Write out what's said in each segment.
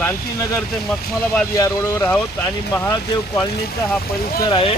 क्रांतीनगर ते मखमलाबाद या रोडवर आहोत आणि महादेव कॉलनीचा हा परिसर आहे.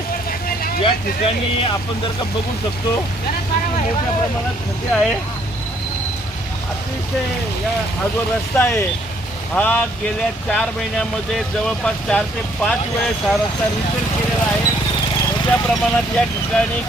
या ठिकाणी आपण जर का बघू शकतो मोठ्या प्रमाणात खते आहे अतिशय या हा जो रस्ता आहे. हा गेल्या चार महिन्यामध्ये जवळपास चार ते पाच वेळेस हा रस्ता रिपेअर केलेला आहे. मोठ्या प्रमाणात या ठिकाणी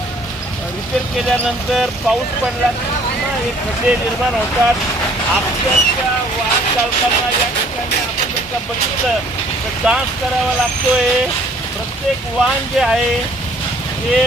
रिपेअर केल्यानंतर पाऊस पडला. हे खड्डे निर्माण होतात. आपल्या वाहन चालताना या जर बघितलं तर डान्स करावा लागतोय. प्रत्येक वाहन जे आहे हे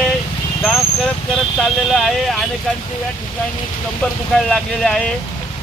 डान्स करत करत चाललेलं आहे. अनेकांचे या ठिकाणी कंबर दुखायला लागलेले आहे.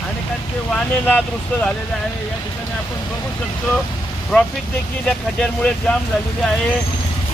अनेकांचे वाहने नादुरुस्त झालेले आहे. या ठिकाणी आपण बघू शकतो ट्रॉफिक देखील या खड्ड्यांमुळे जाम झालेली आहे.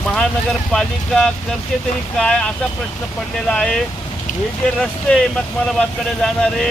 महानगरपालिका करते तरी काय असा प्रश्न पडलेला आहे. हे जे रस्ते मखमलाबादकडे जाणारे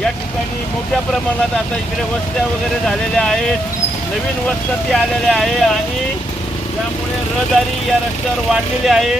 या ठिकाणी मोठ्या प्रमाणात आता इकडे वस्त्या वगैरे झालेल्या आहेत. नवीन वस्ती आलेले आहे आणि त्यामुळे रहदारी या रस्त्यावर वाढलेली आहे.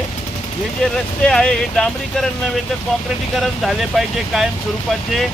हे जे रस्ते आहे हे डांबरीकरण नव्हे तर कॉन्क्रिटीकरण झाले पाहिजे कायम स्वरूपाचे.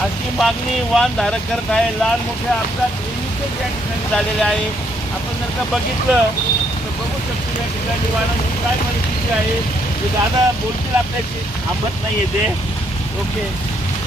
अशी मागणी वाहनधारक करत आहे. लहान मोठे अपघात नेहमीच या ठिकाणी झालेले आहे. आपण जर का बघितलं तर बघू शकतो या ठिकाणी वाहनांची काय परिस्थिती आहे. ते दादा बोलतील आपल्याशी. थांबत नाही आहे ते. ओके.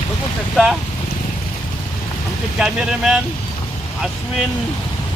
बघू शकता. आमचे कॅमेरामॅन अश्विन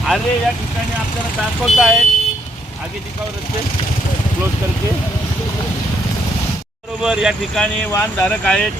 आले या ठिकाणी आपल्याला दाखवत आहेत. आगे दिखाव रस्ते क्लोज करके बरोबर या ठिकाणी वाहनधारक आहेत.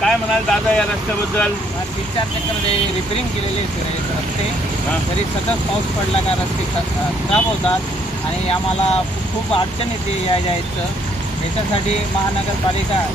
काय म्हणाल दादा या रस्त्याबद्दल? तीन चार चक्कर रिपेरिंग केलेले रस्ते. तरी सतत पाऊस पडला का रस्ते खराब होतात. आणि आम्हाला खूप अडचण येते या जायचं याच्यासाठी महानगरपालिका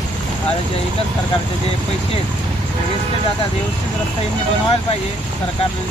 जे इतर सरकारचे जे पैसे आहेत ते वेस्टेज जातात. व्यवस्थित रस्ता यांनी बनवायला पाहिजे. सरकारने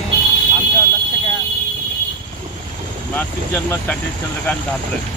आमच्यावर लक्ष घ्या नाशिक जन्मासाठी चंद्रकांत धात्रक